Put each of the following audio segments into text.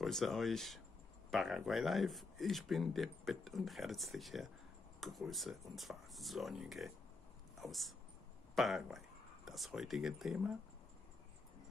grüße euch Paraguay Live. Ich bin der Bett und herzliche Grüße und zwar sonnige aus Paraguay. Das heutige Thema,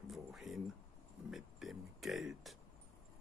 wohin mit dem Geld?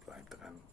Bleibt dran.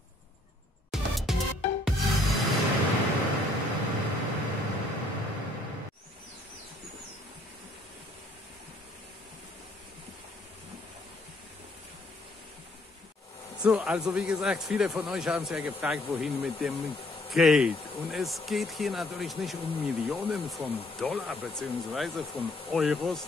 So, also wie gesagt, viele von euch haben es ja gefragt, wohin mit dem Geld. Und es geht hier natürlich nicht um Millionen von Dollar bzw. von Euros,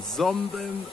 sondern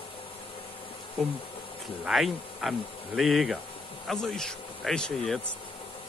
um Kleinanleger. Also ich spreche jetzt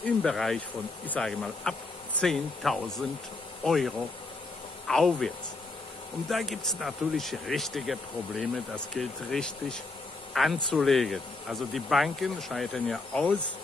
im Bereich von, ich sage mal, ab 10.000 Euro aufwärts. Und da gibt es natürlich richtige Probleme, das Geld richtig anzulegen. Also die Banken scheitern ja aus.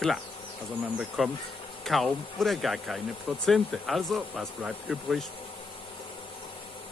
Klar, also man bekommt kaum oder gar keine Prozente. Also, was bleibt übrig?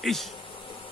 Ich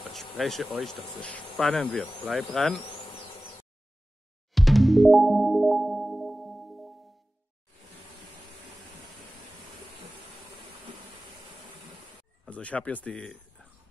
verspreche euch, dass es spannend wird. Bleibt dran. Also ich habe jetzt die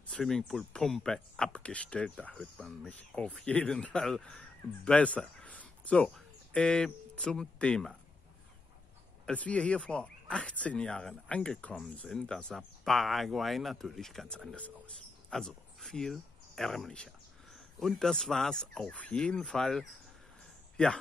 Swimmingpool-Pumpe abgestellt. Da hört man mich auf jeden Fall besser. So, äh, zum Thema. Als wir hier vor 18 Jahren angekommen sind, da sah Paraguay natürlich ganz anders aus. Also viel ärmlicher. Und das war es auf jeden Fall, ja,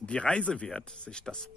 die Reise wert, sich das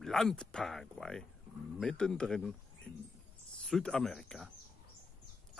Land Paraguay mittendrin in Südamerika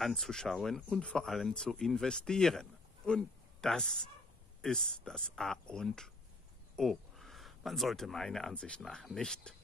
anzuschauen und vor allem zu investieren. Und das ist das A und O. Man sollte meiner Ansicht nach nicht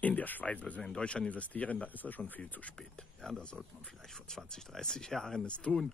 in der Schweiz, also in Deutschland investieren, da ist es schon viel zu spät. Ja, da sollte man vielleicht vor 20, 30 Jahren es tun.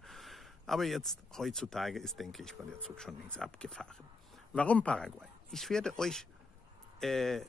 Aber jetzt, heutzutage, ist, denke ich, mal der Zug schon längst abgefahren. Warum Paraguay? Ich werde euch äh,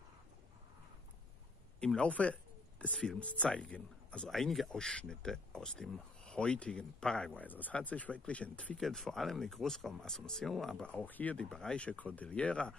im Laufe des Films zeigen, also einige Ausschnitte aus dem heutigen Paraguay. Das hat sich wirklich entwickelt, vor allem im Großraum Asunción, aber auch hier die Bereiche Cordillera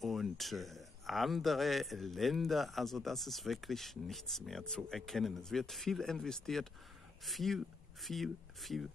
und äh, andere Länder. Also das ist wirklich nichts mehr zu erkennen. Es wird viel investiert, viel, viel, viel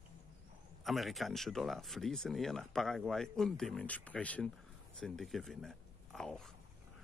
amerikanische Dollar fließen hier nach Paraguay und dementsprechend sind die Gewinne auch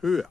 höher.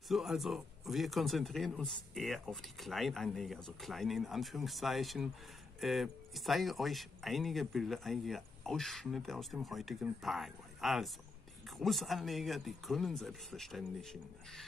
So, also wir konzentrieren uns eher auf die Kleinanleger, also kleine in Anführungszeichen. Äh, ich zeige euch einige Bilder, einige Ausschnitte aus dem heutigen Paraguay. Also, die Großanleger, die können selbstverständlich in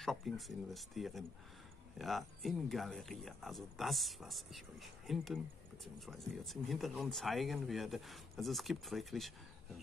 Shoppings investieren, ja, in Galerien. Also das, was ich euch hinten beziehungsweise jetzt im Hintergrund zeigen werde. Also es gibt wirklich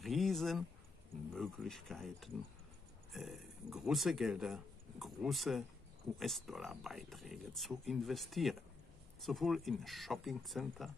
riesen Möglichkeiten, äh, große Gelder große US-Dollar-Beiträge zu investieren. Sowohl in Shoppingcenter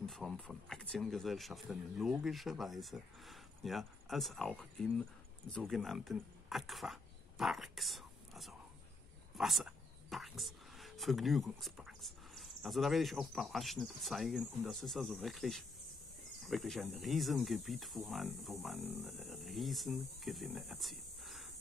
in Form von Aktiengesellschaften logischerweise, ja, als auch in sogenannten Aquaparks, also Wasserparks, Vergnügungsparks. Also da werde ich auch ein paar Abschnitte zeigen und das ist also wirklich, wirklich ein Riesengebiet, wo man, wo man äh, Riesengewinne erzielt.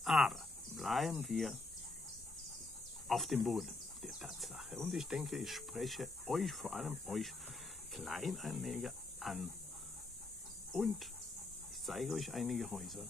Aber bleiben wir auf dem Boden der Tatsache. Und ich denke, ich spreche euch, vor allem euch Kleinanleger an. Und ich zeige euch einige Häuser,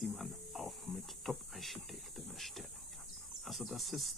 die man auch mit Top-Architekten erstellen kann. Also das ist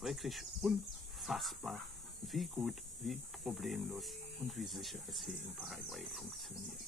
wirklich unfassbar, wie gut, wie problemlos und wie sicher es hier in Paraguay funktioniert.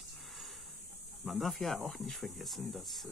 Man darf ja auch nicht vergessen, dass äh,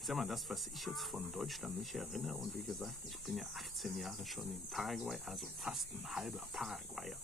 ich sag mal, das, was ich jetzt von Deutschland mich erinnere, und wie gesagt, ich bin ja 18 Jahre schon in Paraguay, also fast ein halber Paraguayer.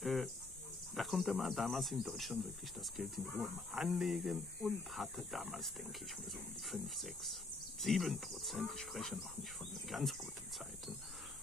Äh, da konnte man damals in Deutschland wirklich das Geld in Ruhe anlegen und hatte damals, denke ich mir, so um die 5, 6, 7 Prozent. Ich spreche noch nicht von den ganz guten Zeiten.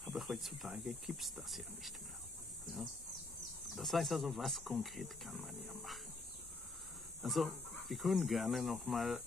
Aber heutzutage gibt es das ja nicht mehr. Ja? Das heißt also, was konkret kann man ja machen? Also, wir können gerne nochmal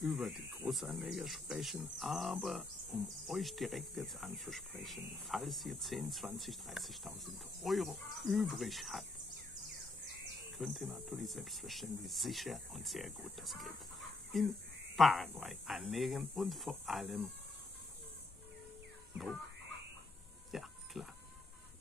über die Großanleger sprechen, aber um euch direkt jetzt anzusprechen, falls ihr 10, 20, 30.000 Euro übrig habt, könnt ihr natürlich selbstverständlich sicher und sehr gut das Geld in Paraguay anlegen und vor allem, wo? Ja, klar,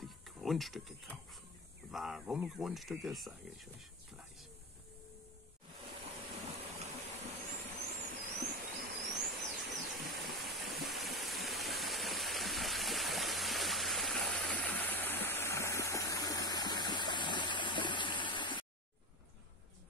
die Grundstücke kaufen. Warum Grundstücke, sage ich euch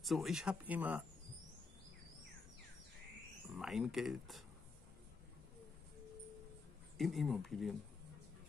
So, ich habe immer mein Geld in Immobilien,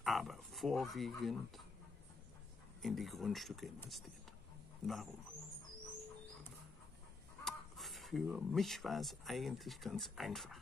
aber vorwiegend in die Grundstücke investiert. Warum? Für mich war es eigentlich ganz einfach.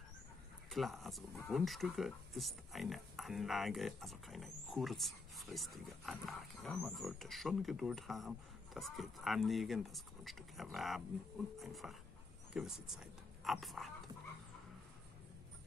Klar, also Grundstücke ist eine Anlage, also keine kurzfristige Anlage. Ja, man sollte schon Geduld haben, das Geld anlegen, das Grundstück erwerben und einfach gewisse Zeit abwarten.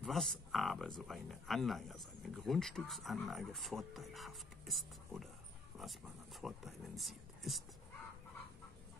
Was aber so eine Anlage, also eine Grundstücksanlage vorteilhaft ist oder was man an Vorteilen sieht, ist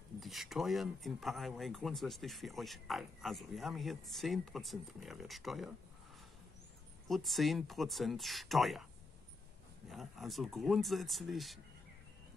die Steuern in Paraguay grundsätzlich für euch alle. Also wir haben hier 10% Mehrwertsteuer und 10% Steuer. Ja, also grundsätzlich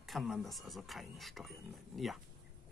kann man das also keine Steuern nennen. Ja,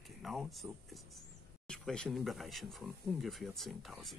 genau so ist es. Wir sprechen in Bereichen von ungefähr 10.000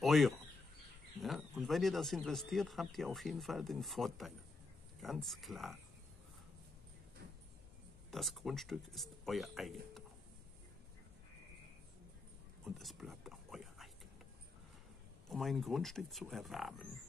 Euro. Ja, und wenn ihr das investiert, habt ihr auf jeden Fall den Vorteil. Ganz klar. Das Grundstück ist euer Eigentum. Und es bleibt auch euer Eigentum. Um ein Grundstück zu erwerben,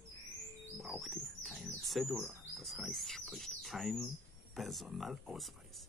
braucht ihr keine Cedula. Das heißt, spricht keinen Personalausweis.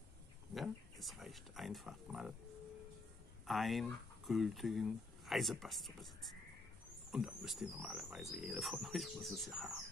Ja? Es reicht einfach mal, einen gültigen Reisepass zu besitzen. Und dann müsst ihr normalerweise, jeder von euch muss es ja haben.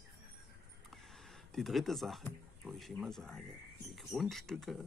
Die dritte Sache, wo ich immer sage, die Grundstücke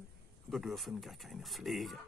bedürfen gar keine Pflege.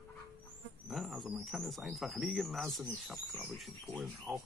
Ne? Also man kann es einfach liegen lassen. Ich habe, glaube ich, in Polen auch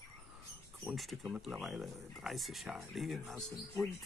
Grundstücke mittlerweile 30 Jahre liegen lassen und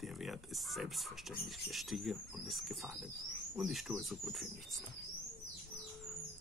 der Wert ist selbstverständlich gestiegen und ist gefallen. Und ich tue so gut wie nichts da.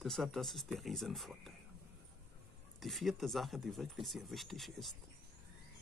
Deshalb, das ist der Riesenvorteil. Die vierte Sache, die wirklich sehr wichtig ist,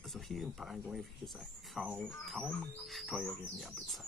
also hier in Paraguay, wie gesagt, kaum, kaum Steuern werden ja bezahlt.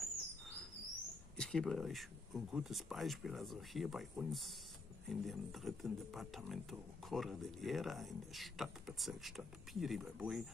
Ich gebe euch ein gutes Beispiel. Also hier bei uns in dem dritten Departamento Cordillera in der Stadtbezirksstadt Piribebui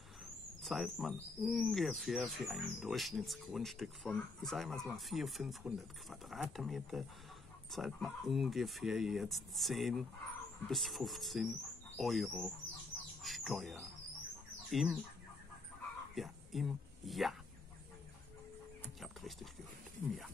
zahlt man ungefähr für ein Durchschnittsgrundstück von, ich sage mal 400, 500 Quadratmeter, zahlt man ungefähr jetzt 10 bis 15 Euro Steuer im, ja, im Jahr. Ihr habt richtig gehört, im Jahr.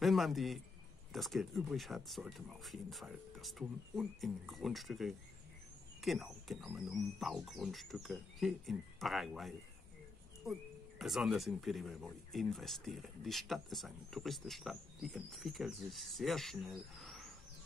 Wenn man die, das Geld übrig hat, sollte man auf jeden Fall das tun und in Grundstücke, genau genommen um Baugrundstücke hier in Paraguay und besonders in Piribeboi investieren. Die Stadt ist eine Touristenstadt, die entwickelt sich sehr schnell.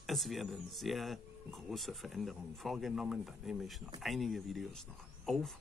Es werden sehr große Veränderungen vorgenommen. Da nehme ich noch einige Videos noch auf,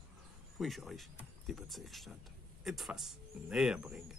wo ich euch die Bezirksstadt etwas näher bringe.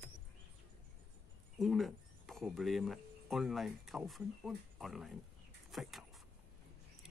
Ohne Probleme online kaufen und online verkaufen.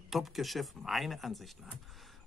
Top-Geschäft meiner Ansicht nach.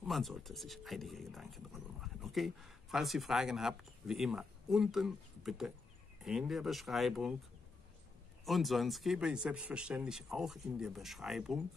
Und man sollte sich einige Gedanken darüber machen. Okay? Falls ihr Fragen habt, wie immer unten bitte in der Beschreibung. Und sonst gebe ich selbstverständlich auch in der Beschreibung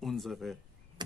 unsere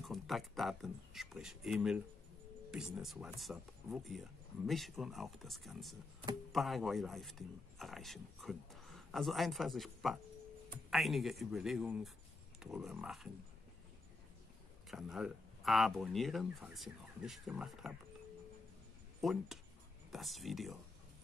Kontaktdaten, sprich E-Mail, Business WhatsApp, wo ihr mich und auch das ganze Paraguay Live Team erreichen könnt. Also einfach sich einige Überlegungen darüber machen. Kanal abonnieren, falls ihr noch nicht gemacht habt. Und das Video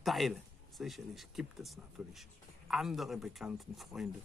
teilen. Sicherlich gibt es natürlich andere bekannten Freunde,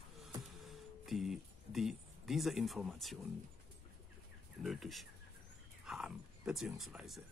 die, die diese Informationen nötig haben, beziehungsweise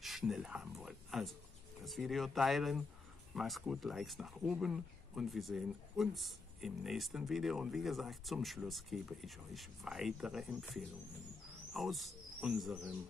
schnell haben wollen. Also, das Video teilen, mach's gut, Likes nach oben und wir sehen uns im nächsten Video. Und wie gesagt, zum Schluss gebe ich euch weitere Empfehlungen aus unserem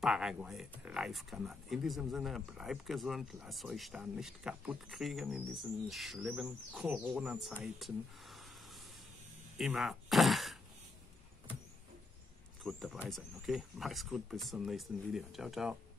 Paraguay Live-Kanal. In diesem Sinne, bleibt gesund, lasst euch da nicht kaputt kriegen in diesen schlimmen Corona-Zeiten. Immer gut dabei sein. Okay, mach's gut, bis zum nächsten Video. Ciao, ciao.